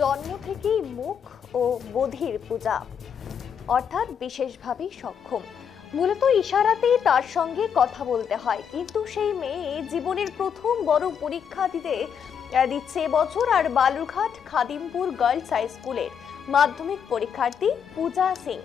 জন্ম থেকেই মুখ ও বধির পূজা, অর্থাৎ বিশেষভাবেই সক্ষম। মূলত ইশারাতেই তার সঙ্গে কথা বলতে হয়। কিন্তু সেই মেয়ে জীবনের প্রথম বড় পরীক্ষা দিতে দিচ্ছে এবছর আর বালুরঘাট, খাদিমপুর গার্লস হাই স্কুলের মাধ্যমিক পরীক্ষার্থী পূজা সিং।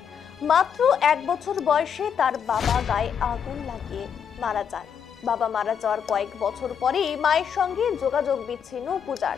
মাত্র এক বছর বয়সে তার বাবা গায়ে আগুন লাগিয়ে মারা যান। বাবা মারা যাওয়ার কয়েক বছর পরেই মায়ের সঙ্গে যোগাযোগ বিচ্ছিন্ন পূজার।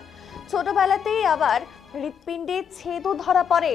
ছোটবেলাতেই আবার হৃৎপিণ্ডে ছেদও ধরা পড়ে।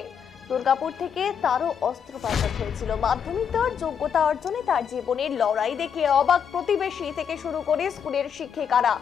দুর্গাপুর থেকে তারও অস্ত্রোপচার হয়েছিল। মাধ্যমিক দেওয়ার যোগ্যতা অর্জনে তার জীবনের লড়াই দেখে অবাক প্রতিবেশী থেকে শুরু করে স্কুলের শিক্ষিকারা।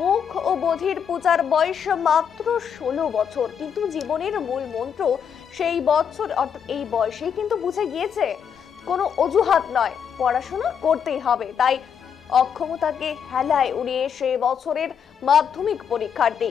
মুখ ও বধির পূজার বয়স মাত্র ষোলো বছর, কিন্তু জীবনের মূল মন্ত্র সেই বছর অর্থাৎ এই বয়সেই কিন্তু বুঝে গিয়েছে। কোনো অজুহাত নয়, পড়াশোনা করতেই হবে, তাই অক্ষমতাকে হেলায় উড়িয়ে সে বছরের মাধ্যমিক পরীক্ষার্থী।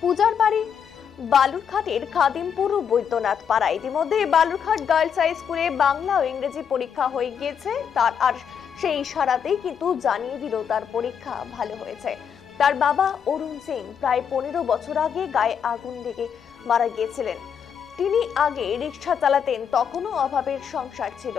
পূজার বাড়ি। বালুরঘাটের খাদিমপুর ও বৈদ্যনাথ পাড়া। ইতিমধ্যে বালুরঘাট গার্লস হাই স্কুলে বাংলা ও ইংরেজি পরীক্ষা হয়ে গিয়েছে। তার আর সেই ইশারাতেই কিন্তু জানিয়ে দিল তার পরীক্ষা ভালো হয়েছে। তার বাবা অরুণ সিং প্রায় পনেরো বছর আগে গায়ে আগুন লেগে মারা গিয়েছিলেন। তিনি আগে রিক্সা চালাতেন, তখনও অভাবের সংসার ছিল।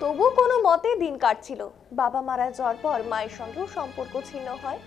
তবু কোনো মতে দিন কাটছিল। বাবা মারা যাওয়ার পর মায়ের সঙ্গেও সম্পর্ক ছিন্ন হয়।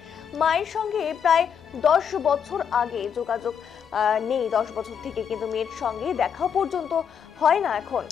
মায়ের সঙ্গে প্রায় দশ বছর আগে যোগাযোগ নেই। দশ বছর থেকে কিন্তু মেয়ের সঙ্গে দেখা পর্যন্ত হয় না এখন।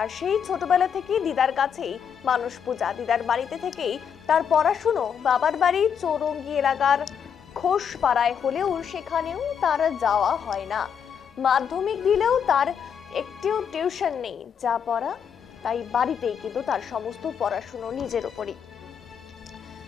আর সেই ছোটবেলা থেকেই দিদার কাছেই মানুষ পূজা। দিদার বাড়িতে থেকেই তার পড়াশুনো। বাবার বাড়ি চৌরঙ্গি এলাকার খোস পাড়ায় হলেও সেখানেও তার যাওয়া হয় না। মাধ্যমিক দিলেও তার একটিও টিউশন নেই। যা পড়া তাই বাড়িতেই কিন্তু তার সমস্ত পড়াশুনো নিজের ওপরই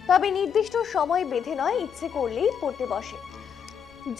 তবে নির্দিষ্ট সময় বেঁধে নয়, ইচ্ছে করলেই পড়তে বসে।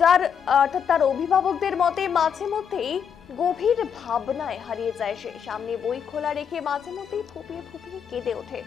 যার অর্থাৎ তার অভিভাবকদের মতে মাঝে মধ্যেই গভীর ভাবনায় হারিয়ে যায় সে। সামনে বই খোলা রেখে মাঝে মধ্যেই ফুপিয়ে ফুপিয়ে কেঁদে ওঠে।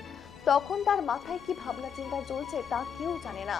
তখন তার মাথায় কি ভাবনা চিন্তা চলছে তা কেউ জানে না।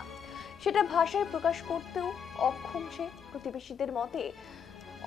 সেটা ভাষায় প্রকাশ করতেও অক্ষম সে। প্রতিবেশীদের মতে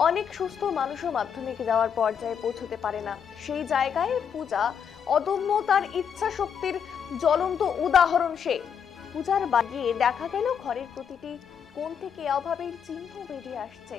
অনেক সুস্থ মানুষও মাধ্যমিক দেওয়ার পর্যায়ে পৌঁছতে পারে না। সেই জায়গায় পূজা অদম্য তার ইচ্ছা শক্তির জ্বলন্ত উদাহরণ সে। পূজার বাগিয়ে দেখা গেল ঘরের প্রতিটি কোণ থেকে অভাবের চিহ্ন বেরিয়ে আসছে।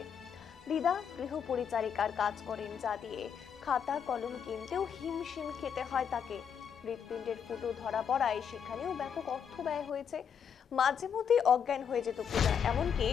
দিদা গৃহ পরিচারিকার কাজ করেন যা দিয়ে খাতা, কলম কিনতেও হিমশিম খেতে হয় তাকে। হৃৎপিণ্ডের ফুটো ধরা পড়ায় সেখানেও ব্যাপক অর্থ ব্যয় হয়েছে। মাঝে মধ্যে অজ্ঞান হয়ে যেত পূজা এমনকি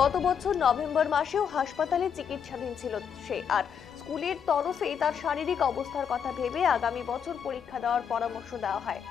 গত বছর নভেম্বর মাসেও হাসপাতালে চিকিৎসাধীন ছিল সে। আর স্কুলের তরফে তার শারীরিক অবস্থার কথা ভেবে আগামী বছর পরীক্ষা দেওয়ার পরামর্শ দেওয়া হয়।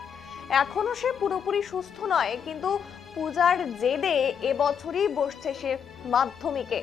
এখনও সে পুরোপুরি সুস্থ নয়, কিন্তু পূজার জেদে এবছরই বসছে সে মাধ্যমিকে।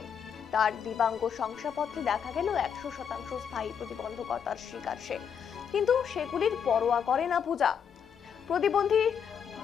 তার দিবাঙ্গ শংসাপত্রে দেখা গেল একশো শতাংশ স্থায়ী প্রতিবন্ধকতার শিকার সে। কিন্তু সেগুলির পরোয়া করে না পূজা। প্রতিবন্ধী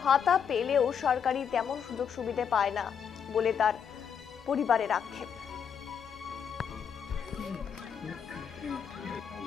ভাতা পেলেও সরকারি তেমন সুযোগ সুবিধে পায় না বলে তার পরিবারের আক্ষেপ।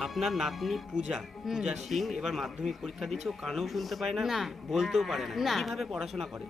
আপনার নাতনি পূজা পূজা সিং এবার মাধ্যমিক পরীক্ষা দিচ্ছে ও কানেও শুনতে পায় না না। বলতেও পারে না। না। কীভাবে পড়াশোনা করে?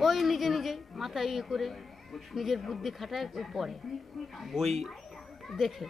ওই নিজে নিজে মাথায় ইয়ে করে নিজের বুদ্ধি খাটায় ও পড়ে। বই দেখে।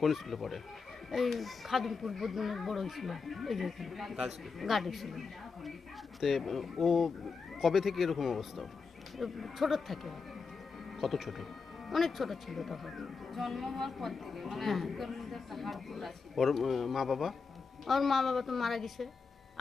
কোন স্কুলে পড়ে? এই খাদিমপুর বদনের বড় ছিল এই যে গাড়ি ছিল। তে ও কবে থেকে এরকম অবস্থা? ছোটোর থাকে। কত ছোট? অনেক ছোট ছিল তখন। জন্ম হওয়ার পর থেকে মানে হ্যাঁ। ওর মা বাবা? ওর মা বাবা তো মারা গেছে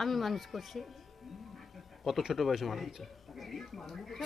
আমি মানুষ করছি। কত ছোট বয়সে মারা গেছে?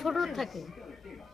ছোটোর থাকে।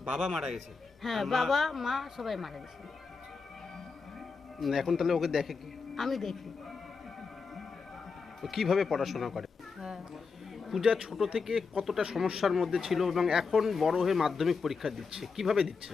বাবা মারা গেছে? হ্যাঁ বাবা মা সবাই মারা গেছে। এখন তাহলে ওকে দেখে কি? আমি দেখি। কীভাবে পড়াশোনা করে? হ্যাঁ। পূজা ছোট থেকে কতটা সমস্যার মধ্যে ছিল এবং এখন বড় হয়ে মাধ্যমিক পরীক্ষা দিচ্ছে? কীভাবে দিচ্ছে?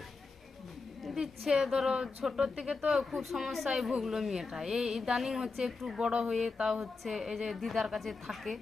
দিচ্ছে ধরো ছোটোর থেকে তো খুব সমস্যায় ভুগলো মেয়েটা। এই ইদানিং হচ্ছে একটু বড় হয়ে তাও হচ্ছে এই যে দিদার কাছে থাকে।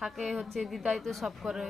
থাকে হচ্ছে দিদাই তো সব করে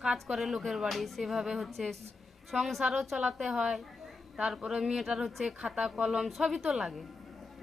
কাজ করে লোকের বাড়ি সেভাবে হচ্ছে সংসারও চলাতে হয়। তারপরে মেয়েটার হচ্ছে খাতা কলম সবই তো লাগে।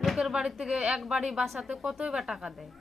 লোকের বাড়ি থেকে এক বাড়ি বাসাতে কতই বা টাকা দেয়?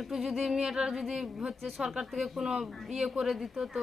একটু যদি মেয়েটার যদি হচ্ছে সরকার থেকে কোনো ইয়ে করে দিত তো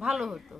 ভালো হতো।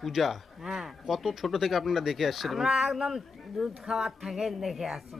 পূজা হ্যাঁ। কত ছোট থেকে আপনারা দেখে আসছেন আমরা একদম দুধ খাওয়ার থেকে দেখে আসছি।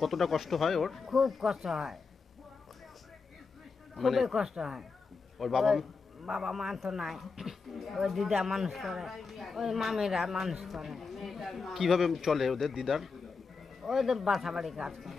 কতটা কষ্ট হয় ওর? খুব কষ্ট হয়। মানে খুবই কষ্ট হয়। ওর বাবা বাবা মা তো নাই। ওই দিদা মানুষ করে ওই মামিরা মানুষ করে। কীভাবে চলে ওদের দিদার? ওই তো বাসা বাড়ি কাজ করে।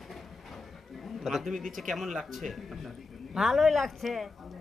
মাধ্যমিক দিচ্ছে কেমন লাগছে ভালোই লাগছে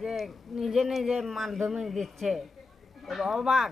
যে নিজে নিজে মাধ্যমিক দিচ্ছে। অবাক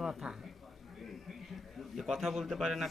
কথা। কথা বলতে পারে না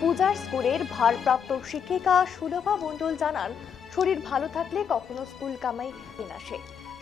পূজার স্কুলের ভারপ্রাপ্ত শিক্ষিকা সুলভা মণ্ডল জানান শরীর ভালো থাকলে কখনো স্কুল কামাই আসে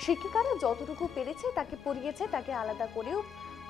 শিক্ষিকারা যতটুকু পেরেছে তাকে পড়িয়েছে তাকে আলাদা করেও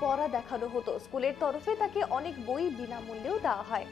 পড়া দেখানো হতো। স্কুলের তরফে তাকে অনেক বই বিনামূল্যেও দেওয়া হয়।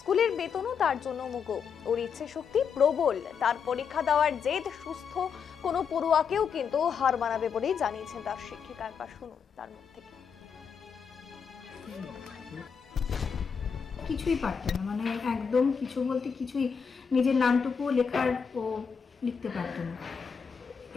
স্কুলের বেতনও তার জন্য মুগো। ওর ইচ্ছে শক্তি প্রবল। তার পরীক্ষা দেওয়ার জেদ সুস্থ। কোনো পড়ুয়াকেও কিন্তু হার মানাবে বলেই জানিয়েছেন তার শিক্ষিকা। একবার শুনুন তার মুখ থেকে। কিছুই পারতো না। মানে একদম কিছু বলতে কিছুই নিজের নামটুকুও লেখার ও লিখতে পারতো না।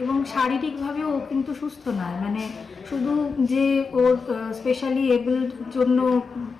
এবং শারীরিকভাবেও ও কিন্তু সুস্থ নয়। মানে শুধু যে ওর স্পেশালি এবলড জন্য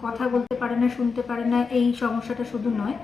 কথা বলতে পারে না, শুনতে পারে না, এই সমস্যাটা শুধু নয়।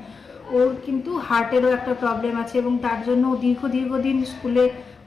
ওর কিন্তু হার্টেরও একটা প্রবলেম আছে এবং তার জন্য দীর্ঘ, দীর্ঘদিন স্কুলে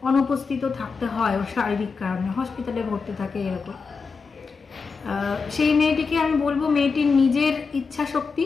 অনুপস্থিত থাকতে হয় ওর শারীরিক কারণে। হসপিটালে ভর্তি থাকে এরকম। সেই মেয়েটিকে আমি বলব, মেয়েটির নিজের ইচ্ছা শক্তি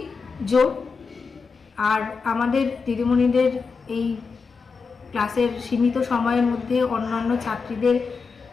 জোর। আর আমাদের দিদিমণিদের এই ক্লাসের সীমিত সময়ের মধ্যে অন্যান্য ছাত্রীদের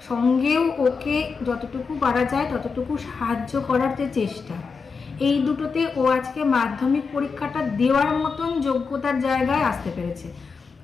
সঙ্গেও ওকে যতটুকু পারা যায়, ততটুকু সাহায্য করার যে চেষ্টা। এই দুটোতে ও আজকে মাধ্যমিক পরীক্ষাটা দেওয়ার মতন যোগ্যতার জায়গায় আসতে পেরেছে।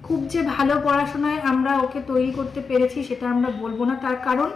খুব যে ভালো পড়াশোনায় আমরা ওকে তৈরি করতে পেরেছি সেটা আমরা বলব না। তার কারণ,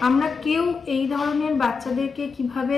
আমরা কেউ এই ধরনের বাচ্চাদেরকে কীভাবে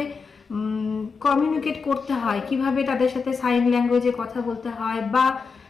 কমিউনিকেট করতে হয়, কীভাবে তাদের সাথে সাইন ল্যাঙ্গুয়েজে কথা বলতে হয় বা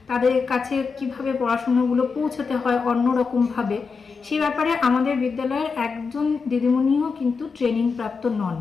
তাদের কাছে কীভাবে পড়াশুনোগুলো পৌঁছাতে হয় অন্যরকমভাবে, সে ব্যাপারে আমাদের বিদ্যালয়ের একজন দিদিমণিও কিন্তু ট্রেনিং প্রাপ্ত নন।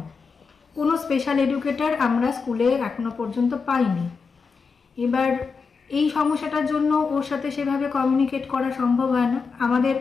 কোনো স্পেশাল এডুকেটর আমরা স্কুলে এখনও পর্যন্ত পাইনি। এবার এই সমস্যাটার জন্য ওর সাথে সেভাবে কমিউনিকেট করা সম্ভব হয় না। আমাদের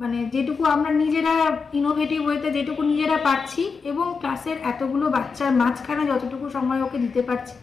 মানে যেটুকু আমরা নিজেরা ইনোভেটিভ ওয়েতে যেটুকু নিজেরা পারছি এবং ক্লাসের এতগুলো বাচ্চার মাঝখানে যতটুকু সময় ওকে দিতে পারছি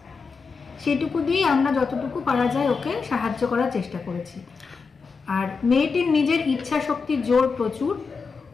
সেটুকু দিয়েই আমরা যতটুকু পারা যায় ওকে সাহায্য করার চেষ্টা করেছি। আর মেয়েটির নিজের ইচ্ছা শক্তি জোর প্রচুর।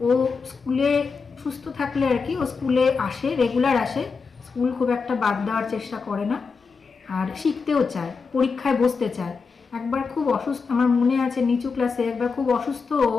ও স্কুলে সুস্থ থাকলে আর কি, ও স্কুলে আসে রেগুলার আসে, স্কুল খুব একটা বাদ দেওয়ার চেষ্টা করে না। আর শিখতেও চায়, পরীক্ষায় বসতে চায়। একবার খুব অসুস্থ, আমার মনে আছে নিচু ক্লাসে একবার খুব অসুস্থ ও,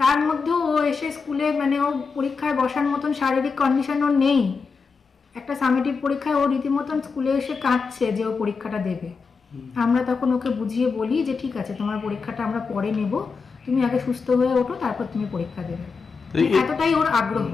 তার মধ্যেও ও এসে স্কুলে মানে ও পরীক্ষায় বসার মতন শারীরিক কন্ডিশন ওর নেই। একটা সামেটিভ পরীক্ষায় ও রীতিমতন স্কুলে এসে কাঁদছে যে ও পরীক্ষাটা দেবে। আমরা তখন ওকে বুঝিয়ে বলি যে ঠিক আছে তোমার পরীক্ষাটা আমরা পরে নেব। তুমি আগে সুস্থ হয়ে ওঠো তারপর তুমি পরীক্ষা দেবে। এতটাই ওর আগ্রহ।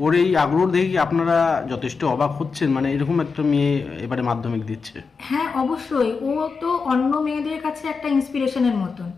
ওর এই আগ্রহ দেখে আপনারা যথেষ্ট অবাক হচ্ছেন? মানে এরকম একটা মেয়ে এবারে মাধ্যমিক দিচ্ছে। হ্যাঁ অবশ্যই। ও তো অন্য মেয়েদের কাছে একটা ইন্সপিরেশনের মতন।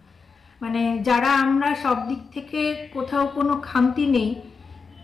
মানে যারা আমরা সব দিক থেকে কোথাও কোনো খামতি নেই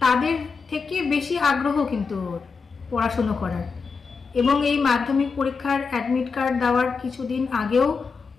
তাদের থেকে বেশি আগ্রহ কিন্তু ওর। পড়াশুনো করার। এবং এই মাধ্যমিক পরীক্ষার অ্যাডমিট কার্ড দেওয়ার কিছুদিন আগেও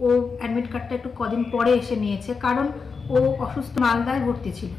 ও অ্যাডমিট কার্ডটা একটু কদিন পরে এসে নিয়েছে কারণ ও অসুস্থ মালদায় ভর্তি ছিল।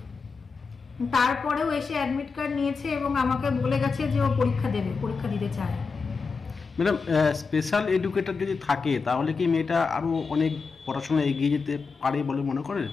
তারপরেও এসে অ্যাডমিট কার্ড নিয়েছে এবং আমাকে বলে গেছে যে ও পরীক্ষা দেবে পরীক্ষা দিতে চায়। ম্যাডাম স্পেশাল এডুকেটর যদি থাকে তাহলে কি মেয়েটা আরও অনেক পড়াশোনা এগিয়ে যেতে পারে বলে মনে করেন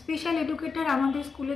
স্পেশাল এডুকেটর আমাদের স্কুলে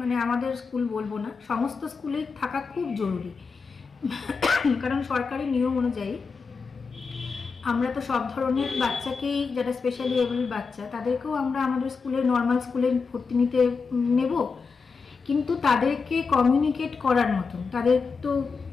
মানে আমাদের স্কুল বলব না সমস্ত স্কুলেই থাকা খুব জরুরি। কারণ সরকারি নিয়ম অনুযায়ী আমরা তো সব ধরনের বাচ্চাকেই, যারা স্পেশালি এবল বাচ্চা, তাদেরকেও আমরা আমাদের স্কুলে নর্মাল স্কুলে ভর্তি নিতে নেব। কিন্তু তাদেরকে কমিউনিকেট করার মতন, তাদের তো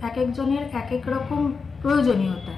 এক একজনের এক এক রকম প্রয়োজনীয়তা।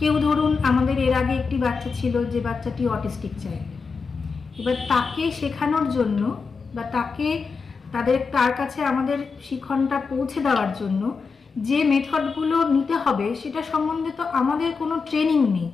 কেউ ধরুন আমাদের এর আগে একটি বাচ্চা ছিল যে বাচ্চাটি অটিস্টিক চাইল্ড এবার তাকে শেখানোর জন্য বা তাকে তাদের তার কাছে আমাদের শিক্ষণটা পৌঁছে দেওয়ার জন্য যে মেথডগুলো নিতে হবে, সেটা সম্বন্ধে তো আমাদের কোনো ট্রেনিং নেই।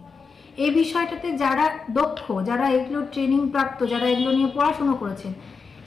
এই বিষয়টাতে যারা দক্ষ, যারা এগুলো ট্রেনিং প্রাপ্ত, যারা এগুলো নিয়ে পড়াশুনো করেছেন,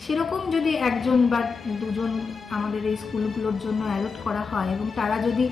সেরকম যদি একজন বা দুজন আমাদের এই স্কুলগুলোর জন্য অ্যালট করা হয় এবং তারা যদি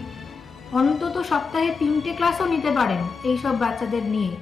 অন্তত সপ্তাহে তিনটে ক্লাসও নিতে পারেন এই সব বাচ্চাদের নিয়ে,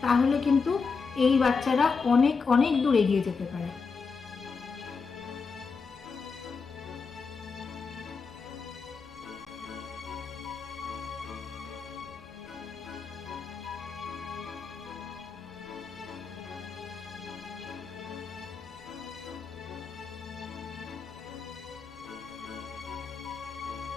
তাহলে কিন্তু এই বাচ্চারা অনেক অনেক দূর এগিয়ে যেতে পারে।